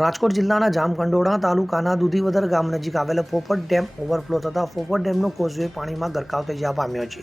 રાજકોટ જિલ્લાના જામકંડોળા તાલુકાના દુધીવદર ગામ નજીક આવેલા ફોફટ ડેમ ઓવરફ્લો થતાં ફોફટ ડેમનો કોઝવે પાણીમાં ગરકાવ થઈ જવા પામ્યો છે.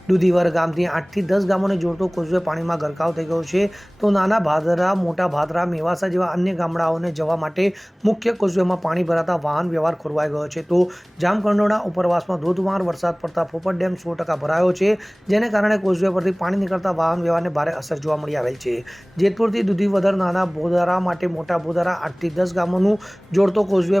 દુધીવર ગામથી આઠથી દસ ગામોને જોડતો કોઝવે પાણીમાં ગરકાવ થઈ ગયો છે. તો નાના ભાદરા, મોટા ભાદરા, મેવાસા જેવા અન્ય ગામડાઓને જવા માટે મુખ્ય કોઝવેમાં પાણી ભરાતા વાહન વ્યવહાર ખોરવાઈ ગયો છે. તો જામકંડોળા ઉપરવાસમાં ધોધમાર વરસાદ પડતા ફોફટ ડેમ સો ટકા ભરાયો છે, જેને કારણે કોઝવે પરથી પાણી નીકળતા વાહન વ્યવહારને ભારે અસર જોવા મળી આવેલ છે. જેતપુરથી દુધીવદર નાના બોધારા માટે મોટા બોધારા આઠથી દસ ગામોનું જોડતો કોઝવે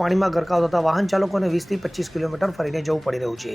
પાણીમાં ગરકાવ થતા વાહન ચાલકોને વીસથી પચીસ કિલોમીટર ફરીને જવું પડી રહ્યું છે.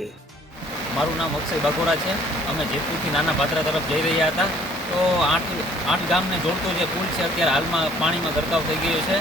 મારું નામ અક્ષય બાઘોરા છે. અમે જેતપુરથી નાના ભાદરા તરફ જઈ રહ્યા હતા. તો આઠ આઠ ગામને જોડતો જે પુલ છે અત્યારે હાલમાં પાણીમાં ગરકાવ થઈ ગયો છે.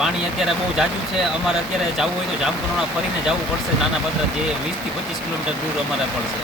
પાણી અત્યારે બહુ જાજુ છે. અમારે અત્યારે જવું હોય તો જામકરોણા ફરીને જવું પડશે. નાના ભાદરા જે વીસથી પચીસ કિલોમીટર દૂર અમારે પડશે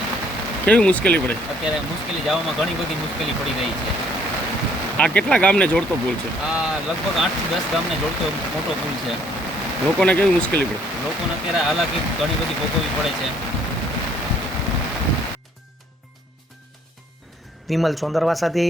કેવી મુશ્કેલી પડે? અત્યારે મુશ્કેલી જવામાં ઘણી બધી મુશ્કેલી પડી રહી છે. આ કેટલા ગામને જોડતો પુલ છે? આ લગભગ આઠથી દસ ગામને જોડતો મોટો પુલ છે. લોકોને કેવી મુશ્કેલી પડે? લોકોને અત્યારે હાલાકી ઘણી બધી ભોગવવી પડે છે. વિમલ સોંદરવા સાથે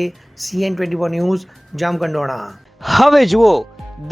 CN twenty four news Jamkandorna. હવે જુઓ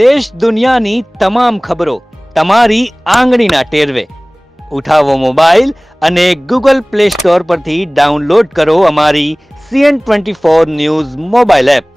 દેશ દુનિયાની તમામ ખબરો તમારી આંગળીના ટેરવે. ઉઠાવો મોબાઈલ અને ગૂગલ પ્લે સ્ટોર પરથી ડાઉનલોડ કરો અમારી CN twenty four news mobile app.